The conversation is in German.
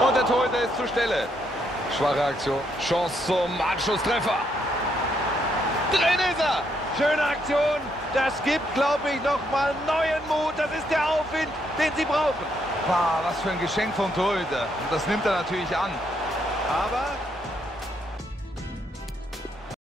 Und der Torhüter ist zur Stelle. Schwache Aktion. Chance zum Anschlusstreffer. Drin ist er. Schöne Aktion. Das gibt, glaube ich, nochmal neuen Mut. Das ist der Aufwind, den sie brauchen. Wow, was für ein Geschenk vom Torhüter. Und das nimmt er natürlich an. Aber